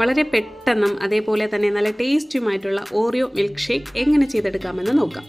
വളരെ പെട്ടെന്നും അതേപോലെ തന്നെ നല്ല ടേസ്റ്റിയുമായിട്ടുള്ള ഓറിയോ മിൽക്ക് ഷേക്ക് എങ്ങനെ ചെയ്തെടുക്കാമെന്ന് നോക്കാം.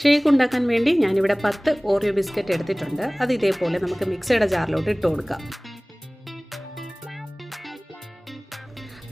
ഷേക്ക് ഉണ്ടാക്കാൻ വേണ്ടി ഞാനിവിടെ പത്ത് ഓറിയോ ബിസ്ക്കറ്റ് എടുത്തിട്ടുണ്ട്. അത് ഇതേപോലെ നമുക്ക് മിക്സിയുടെ ജാറിലോട്ട് ഇട്ട് കൊടുക്കാം.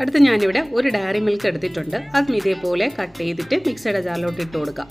അടുത്ത് ഞാനിവിടെ ഒരു ഡയറി മിൽക്ക് എടുത്തിട്ടുണ്ട്. അതും ഇതേപോലെ കട്ട് ചെയ്തിട്ട് മിക്സിയുടെ ജാറിലോട്ട് ഇട്ട് കൊടുക്കാം.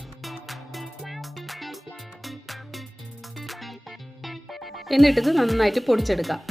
എന്നിട്ടിത് നന്നായിട്ട് പൊടിച്ചെടുക്കാം.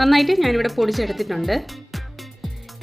നന്നായിട്ട് ഞാനിവിടെ പൊടിച്ചെടുത്തിട്ടുണ്ട്.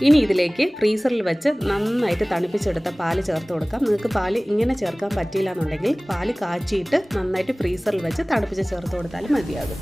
ഇനി ഇതിലേക്ക് ഫ്രീസറിൽ വെച്ച് നന്നായിട്ട് തണുപ്പിച്ചെടുത്ത പാൽ ചേർത്ത് കൊടുക്കാം. നിങ്ങൾക്ക് പാൽ ഇങ്ങനെ ചേർക്കാൻ പറ്റിയില്ല എന്നുണ്ടെങ്കിൽ പാൽ കാച്ചിയിട്ട് നന്നായിട്ട് ഫ്രീസറിൽ വെച്ച് തണുപ്പിച്ച് ചേർത്ത് കൊടുത്താലും മതിയാകും.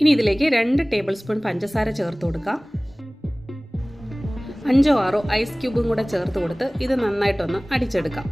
ഇനി ഇതിലേക്ക് രണ്ട് ടേബിൾ സ്പൂൺ പഞ്ചസാര ചേർത്ത് കൊടുക്കാം. അഞ്ചോ ആറോ ഐസ് ക്യൂബും കൂടെ ചേർത്ത് കൊടുത്ത് ഇത് നന്നായിട്ടൊന്ന് അടിച്ചെടുക്കാം.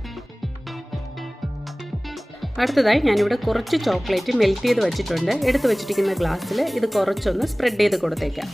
അടുത്തതായി ഞാനിവിടെ കുറച്ച് ചോക്ലേറ്റ് മെൽറ്റ് ചെയ്ത് വെച്ചിട്ടുണ്ട്. എടുത്ത് വെച്ചിരിക്കുന്ന ഗ്ലാസ്സിൽ ഇത് കുറച്ചൊന്ന് സ്പ്രെഡ് ചെയ്ത് കൊടുത്തേക്കാം.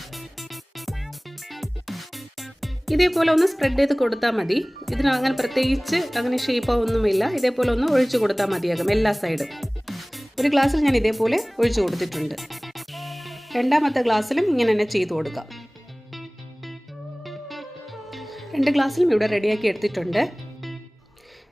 ഇതേപോലെ ഒന്ന് സ്പ്രെഡ് ചെയ്ത് കൊടുത്താൽ മതി. ഇതിന് അങ്ങനെ പ്രത്യേകിച്ച് അങ്ങനെ ഷേപ്പോ ഒന്നുമില്ല. ഇതേപോലെ ഒന്ന് ഒഴിച്ചു കൊടുത്താൽ മതിയാകും എല്ലാ സൈഡും ഒരു ഗ്ലാസ്സിൽ ഞാൻ ഇതേപോലെ ഒഴിച്ചു കൊടുത്തിട്ടുണ്ട്. രണ്ടാമത്തെ ഗ്ലാസ്സിലും ഇങ്ങനെ തന്നെ ചെയ്തു കൊടുക്കാം. രണ്ട് ഗ്ലാസ്സിലും ഇവിടെ റെഡിയാക്കി എടുത്തിട്ടുണ്ട്.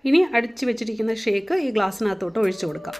ഇനി അടിച്ചു വെച്ചിരിക്കുന്ന ഷേക്ക് ഈ ഗ്ലാസ്സിനകത്തോട്ട് ഒഴിച്ചു കൊടുക്കാം.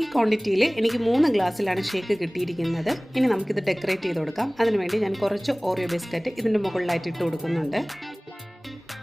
ഈ ക്വാണ്ടിറ്റിയിൽ എനിക്ക് മൂന്ന് ഗ്ലാസ്സിലാണ് ഷേക്ക് കിട്ടിയിരിക്കുന്നത്. ഇനി നമുക്കിത് ഡെക്കറേറ്റ് ചെയ്ത് കൊടുക്കാം. അതിനുവേണ്ടി ഞാൻ കുറച്ച് ഓറിയോ ബിസ്ക്കറ്റ് ഇതിന്റെ മുകളിലായിട്ട് ഇട്ട് കൊടുക്കുന്നുണ്ട്.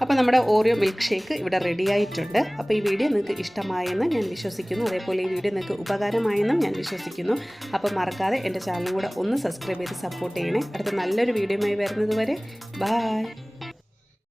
അപ്പോൾ നമ്മുടെ ഓറിയോ മിൽക്ക് ഷേക്ക് ഇവിടെ റെഡി ആയിട്ടുണ്ട്. അപ്പോൾ ഈ വീഡിയോ നിങ്ങൾക്ക് ഇഷ്ടമായെന്ന് ഞാൻ വിശ്വസിക്കുന്നു. അതേപോലെ ഈ വീഡിയോ നിങ്ങൾക്ക് ഉപകാരമായെന്നും ഞാൻ വിശ്വസിക്കുന്നു. അപ്പോൾ മറക്കാതെ എന്റെ ചാനലും കൂടെ ഒന്ന് സബ്സ്ക്രൈബ് ചെയ്ത് സപ്പോർട്ട് ചെയ്യണേ. അടുത്ത നല്ലൊരു വീഡിയോയുമായി വരുന്നത് വരെ. ബായ്